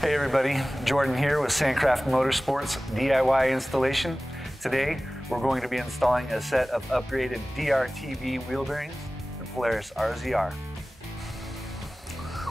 Hey everybody, Jordan here with Sandcraft Motorsports DIY installation. Today we're going to be installing a set of upgraded DRTB wheel bearings, the Polaris RZR.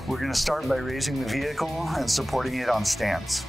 We're going to start by raising the vehicle and supporting it on stands.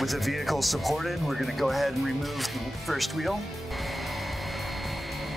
With the vehicle supported, we're going to go ahead and remove the first wheel.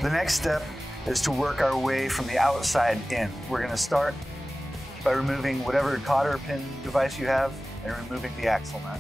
The next step is to work our way from the outside in. We're going to start by removing whatever cotter pin device you have and removing the axle nut.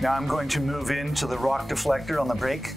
Now I'm going to move into the rock deflector on the brake.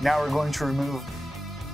Now we're going to remove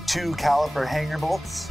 two caliper hanger bolts.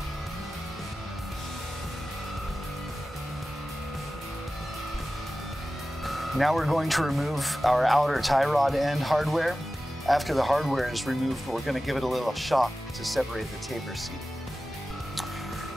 Now we're going to remove our outer tie rod end hardware. After the hardware is removed, we're going to give it a little shock to separate the taper seat.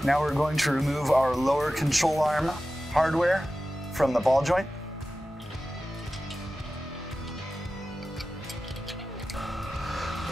Now we're going to remove our lower control arm hardware from the ball joint.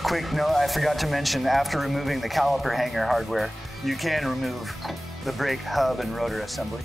Quick note, I forgot to mention, after removing the caliper hanger hardware, you can remove the brake hub and rotor assembly.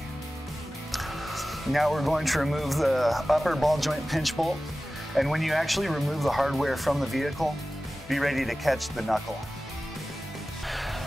Now we're going to remove the upper ball joint pinch bolt. And when you actually remove the hardware from the vehicle, be ready to catch the knuckle.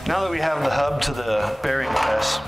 Now that we have the hub to the bearing press,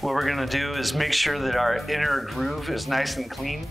what we're gonna do is make sure that our inner groove is nice and clean,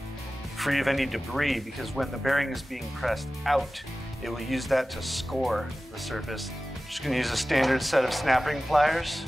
free of any debris, because when the bearing is being pressed out, it will use that to score the surface. Just gonna use a standard set of snap ring pliers,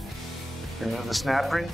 remove the snap ring,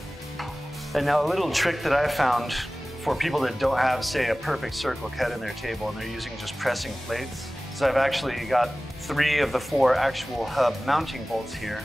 and now a little trick that I found for people that don't have, say, a perfect circle cut in their table and they're using just pressing plates, is I've actually got three of the four actual hub mounting bolts here,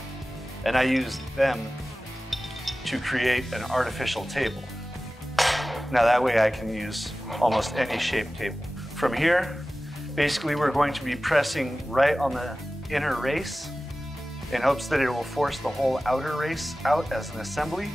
and I use them to create an artificial table. Now that way I can use almost any shape table. From here, basically we're going to be pressing right on the inner race in hopes that it will force the whole outer race out as an assembly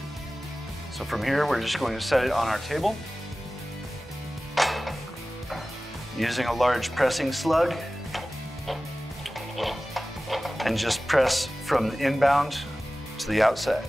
so from here, we're just going to set it on our table. Using a large pressing slug. And just press from the inbound to the outside.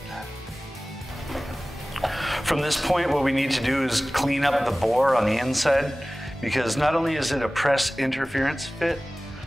From this point, what we need to do is clean up the bore on the inside because not only is it a press interference fit,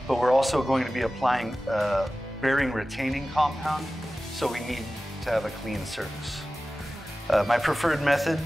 but we're also going to be applying a bearing retaining compound, so we need to have a clean surface. Uh, my preferred method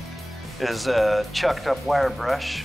is a chucked up wire brush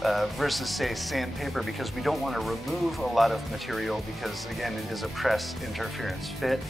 uh, versus say sandpaper because we don't want to remove a lot of material because again it is a press interference fit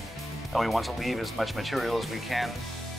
and we want to leave as much material as we can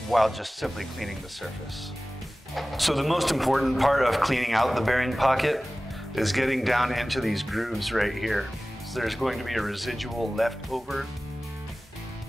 while just simply cleaning the surface. So the most important part of cleaning out the bearing pocket is getting down into these grooves right here. So there's going to be a residual leftover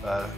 uh,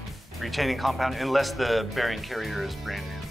retaining compound unless the bearing carrier is brand new.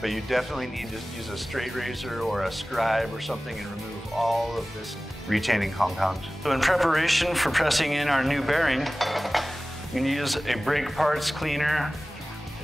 But you definitely need to use a straight razor or a scribe or something and remove all of this retaining compound. So in preparation for pressing in our new bearing, you can use a brake parts cleaner,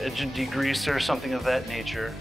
edge degreaser, something of that nature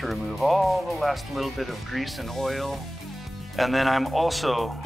to remove all the last little bit of grease and oil. And then I'm also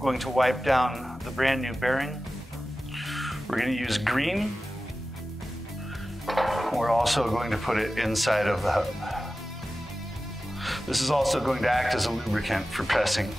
going to wipe down the brand new bearing. We're going to use green we're also going to put it inside of the hub. This is also going to act as a lubricant for pressing.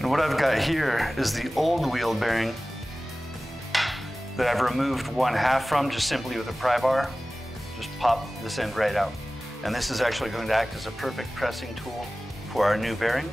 And what I've got here is the old wheel bearing that I've removed one half from just simply with a pry bar. Just pop this end right out. And this is actually going to act as a perfect pressing tool for our new bearing.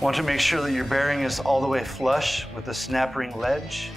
Want to make sure that your bearing is all the way flush with the snap ring ledge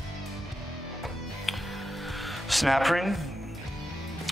snap ring.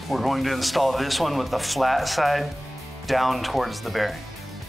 We're going to install this one with the flat side down towards the bearing.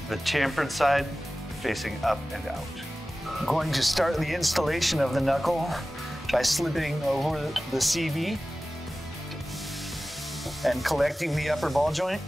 The chamfered side facing up and out. I'm going to start the installation of the knuckle by slipping over the CV and collecting the upper ball joint.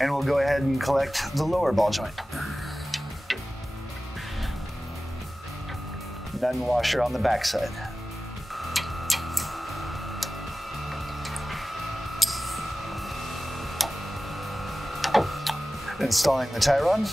And we'll go ahead and collect the lower ball joint. Nut washer on the backside. installing the tie rod.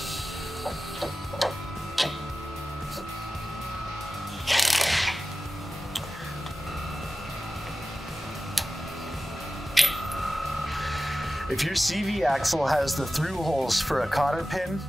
If your CV axle has the through holes for a cotter pin,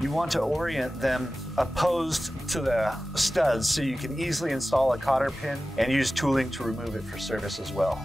you want to orient them opposed to the studs so you can easily install a cotter pin and use tooling to remove it for service as well.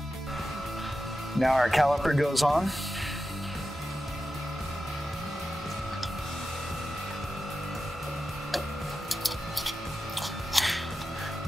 Now our caliper goes on.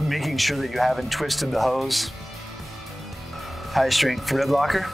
Making sure that you haven't twisted the hose. High strength thread locker.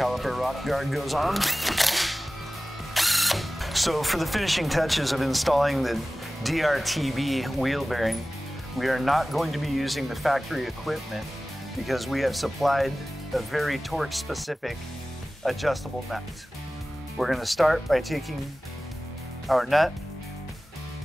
caliper rock guard goes on. So for the finishing touches of installing the DRTB wheel bearing, we are not going to be using the factory equipment because we have supplied a very torque specific adjustable nut. We're going to start by taking our nut,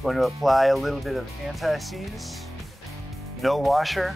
going to apply a little bit of anti-seize, no washer,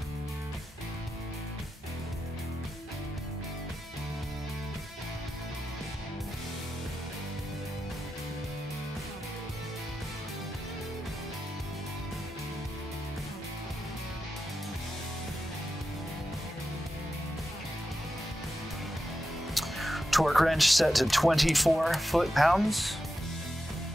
torque wrench set to 24 foot-pounds.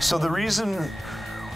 So the reason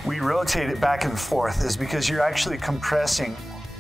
we rotate it back and forth is because you're actually compressing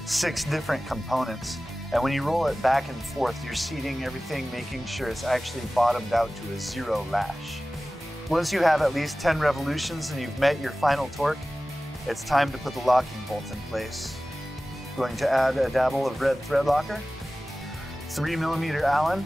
six different components. And when you roll it back and forth, you're seating everything, making sure it's actually bottomed out to a zero lash. Once you have at least 10 revolutions and you've met your final torque, it's time to put the locking bolt in place. Going to add a dabble of red thread locker, three millimeter Allen,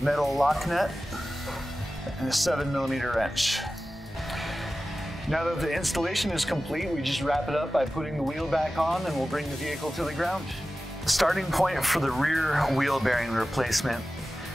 metal lock nut, and a seven millimeter wrench. Now that the installation is complete, we just wrap it up by putting the wheel back on and we'll bring the vehicle to the ground. Starting point for the rear wheel bearing replacement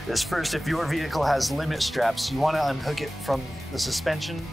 is first, if your vehicle has limit straps, you want to unhook it from the suspension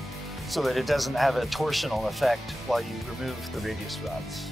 so that it doesn't have a torsional effect while you remove the radius rods.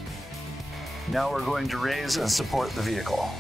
Now we're going to raise and support the vehicle.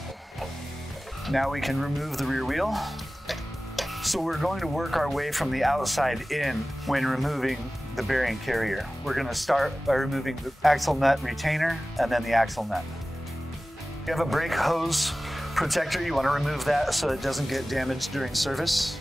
Now we can remove the rear wheel. So we're going to work our way from the outside in when removing the bearing carrier. We're going to start by removing the axle nut retainer and then the axle nut. You have a brake hose protector. You want to remove that so it doesn't get damaged during service.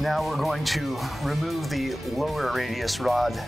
Now we're going to remove the lower radius rod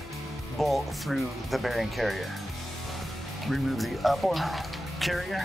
bolt through the bearing carrier remove the upper carrier.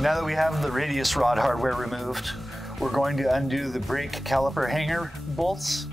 Now that we have the radius rod hardware removed, we're going to undo the brake caliper hanger bolts.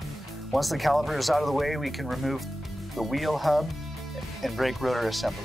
Once the caliper is out of the way, we can remove the wheel hub and brake rotor assembly.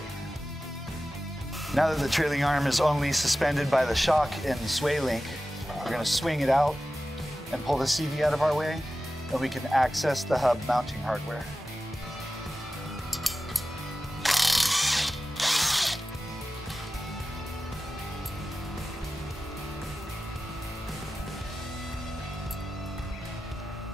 Now that the trailing arm is only suspended by the shock and sway link, we're going to swing it out and pull the CV out of our way and we can access the hub mounting hardware.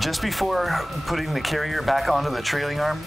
Just before putting the carrier back onto the trailing arm,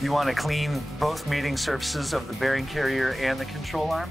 you want to clean both mating surfaces of the bearing carrier and the control arm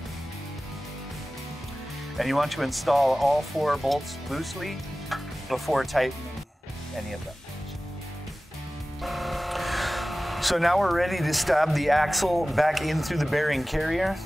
and you want to install all four bolts loosely before tightening any of them. So now we're ready to stab the axle back in through the bearing carrier.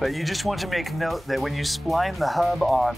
But you just want to make note that when you spline the hub on,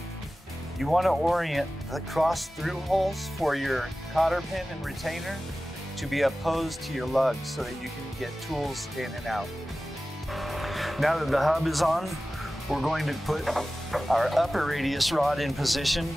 you want to orient the cross through holes for your cotter pin and retainer to be opposed to your lugs so that you can get tools in and out. Now that the hub is on, we're going to put our upper radius rod in position.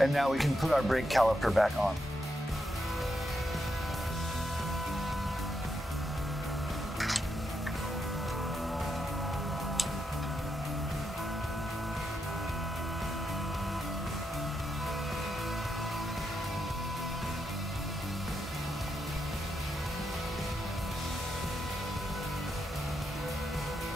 And now we can put our brake caliper back on.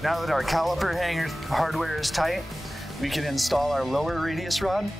Now that our caliper hanger hardware is tight, we can install our lower radius rod.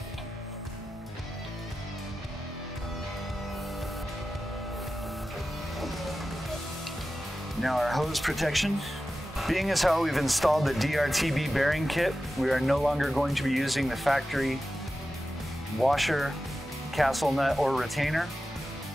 Now our hose protection. Being as how we've installed the DRTB bearing kit, we are no longer going to be using the factory washer, castle nut, or retainer.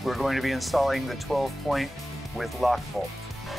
We're going to be installing the 12 point with lock bolt.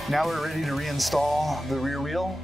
Now we're ready to reinstall the rear wheel.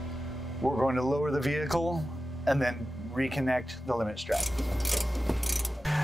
We're going to lower the vehicle and then reconnect the limit strap.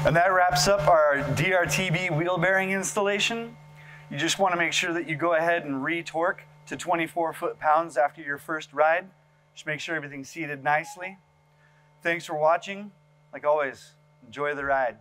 And that wraps up our DRTB wheel bearing installation. You just want to make sure that you go ahead and re-torque to 24 foot-pounds after your first ride. Just make sure everything's seated nicely. Thanks for watching. Like always, enjoy the ride.